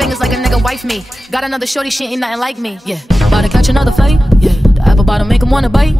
fingers like a nigga wife me. Got another shorty, she ain't nothing like me. Yeah, about to catch another fight. Yeah, the apple bottom make him wanna bite.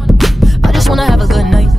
I just wanna have a good night.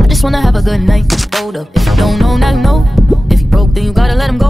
I just wanna have a good night. Hold up, if you don't know, now you know. If you broke, then you gotta let him go.